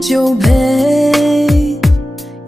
就陪，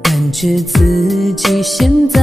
感觉自己现在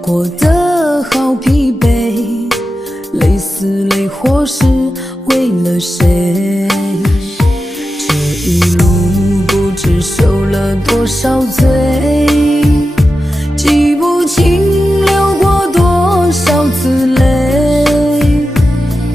过得好疲惫，累死累活是为了谁？这一路不知受了多少罪，记不清流过多少次泪，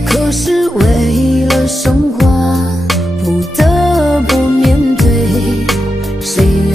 可是为了生活。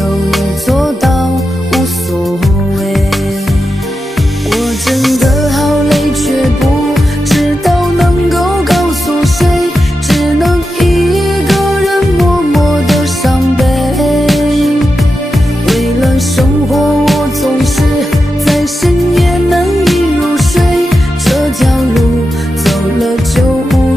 有你左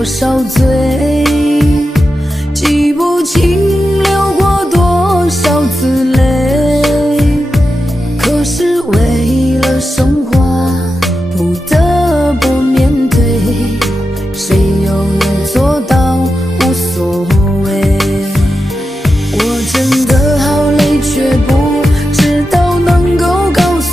多少醉